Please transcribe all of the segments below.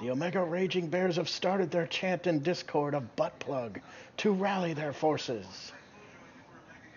The Omega Raging Bears have started their chant in Discord of butt plug to rally their forces.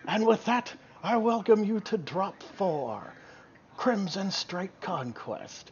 And with that, I welcome you to Drop 4 Crimson Strike Conquest.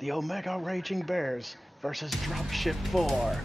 The Omega Raging Bears versus Dropship 4.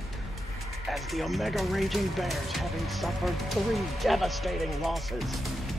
As the Omega Raging Bears, having suffered three devastating losses,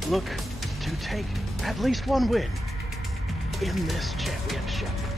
look to take at least one win in this championship.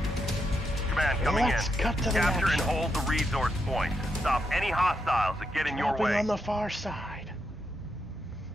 Command coming Let's in. cut to the Capture and hold the resource point. Stop any hostiles that get in your Dropping way. on the far side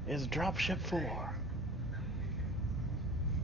is Dropship 4.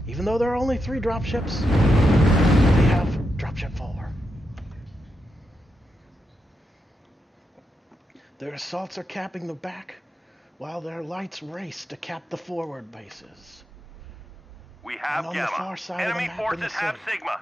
Even though there are only three dropships, they have Dropship 4. Their assaults are capping the back, while their lights race to cap the forward bases. we have and on the Gamma. far side of the Enemy map forces have. Sigma.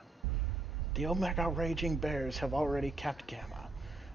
The Omega Raging Bears have already capped Gamma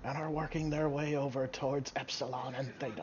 and are working their way over towards Epsilon and Theta.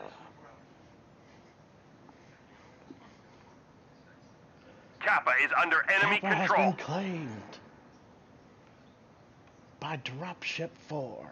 Kappa is under enemy Kappa has been claimed by Dropship 4.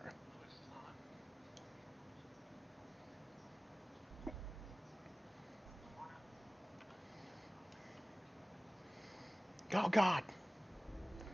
Oh God!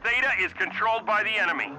Theta is controlled by the enemy.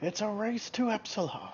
It's a race to Epsilon.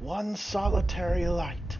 One solitary light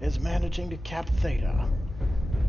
is managing to cap Theta,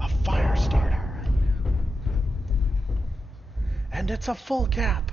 a fire starter. And it's a full cap.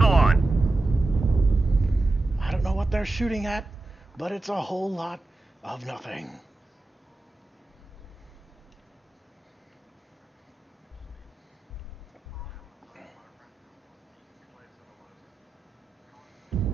Gained Epsilon. I don't know what they're shooting at, but it's a whole lot of nothing.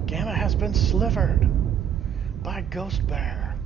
Gamma has been slivered by Ghost Bear,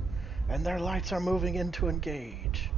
and their lights are moving in to engage.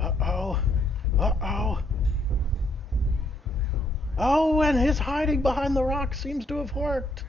Uh oh. Uh oh. Oh, and his hiding behind the rock seems to have worked.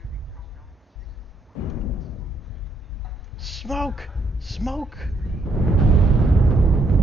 Smoke! Smoke!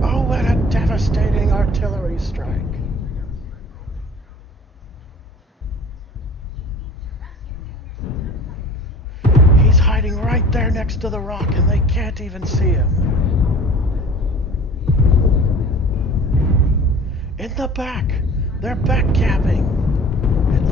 Oh, and a devastating artillery strike. He's hiding right there next to the rock, and they can't even see him. In the back, they're backcapping.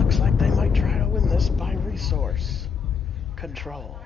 Looks like they might try to win this by resource control.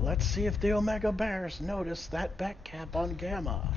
Let's see if the Omega Bears notice that back cap on Gamma.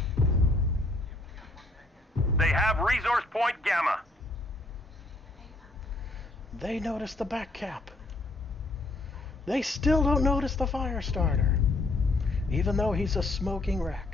They have resource point Gamma. They notice the back cap. They still don't notice the fire starter, even though he's a smoking wreck.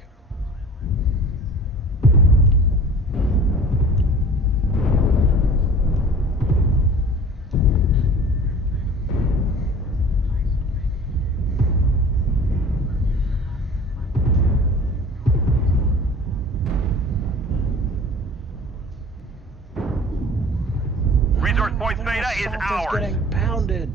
Resource point Theta is ours. getting pounded.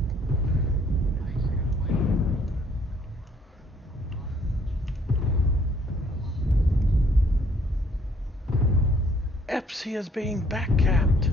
Epsi is being backcapped.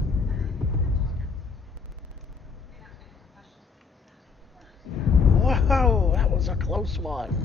Whoa, that was a close one.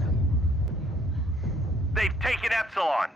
They've taken Epsilon.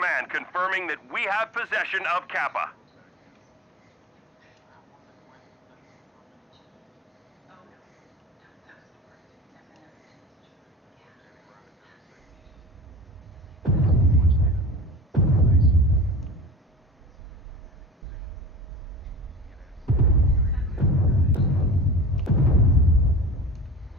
Command confirming that we have possession of Kappa.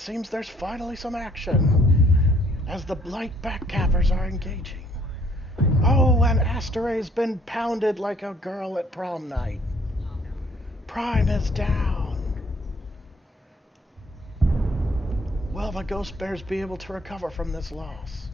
Seems there's finally some action as the light backcappers are engaging. Oh, and Asteray's been pounded like a girl at prom night. Prime is down. Will the Ghost Bears be able to recover from this loss?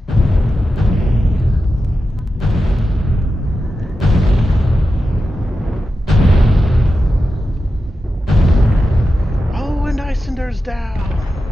Oh, and Icender's down.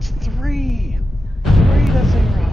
That's three. Three to zero.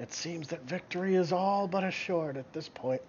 It seems that victory is all but assured at this point.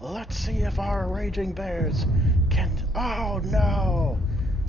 Let's see if our raging bears can. Oh no!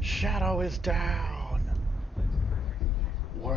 Shadow is down. Oh,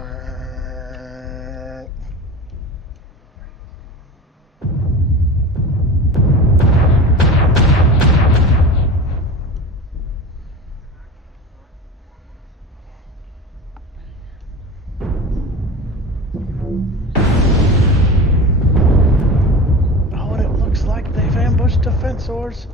and it looks like they've ambushed defensors,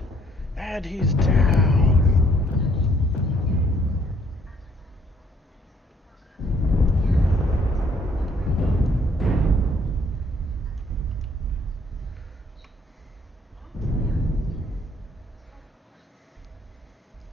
and he's down.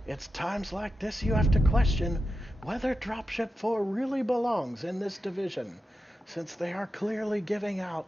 It's times like this you have to question whether Dropship 4 really belongs in this division, since they are clearly giving out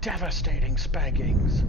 devastating spankings.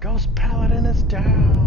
Ghost Paladin is down.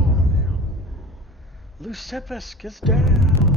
Lucifisk is down.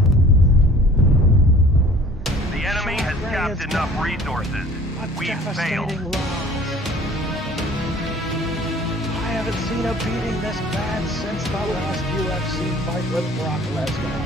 The enemy has capped enough down. resources. A We've failed. loss. Haven't seen a beating this bad since the last UFC fight with Brock Lesnar.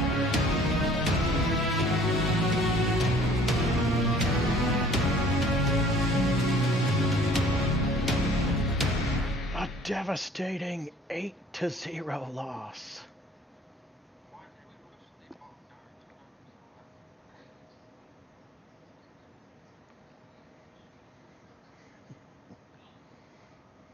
A devastating 8 to 0 loss.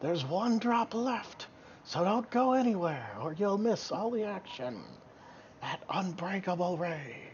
There's one drop left, so don't go anywhere or you'll miss all the action at Unbreakable Rage.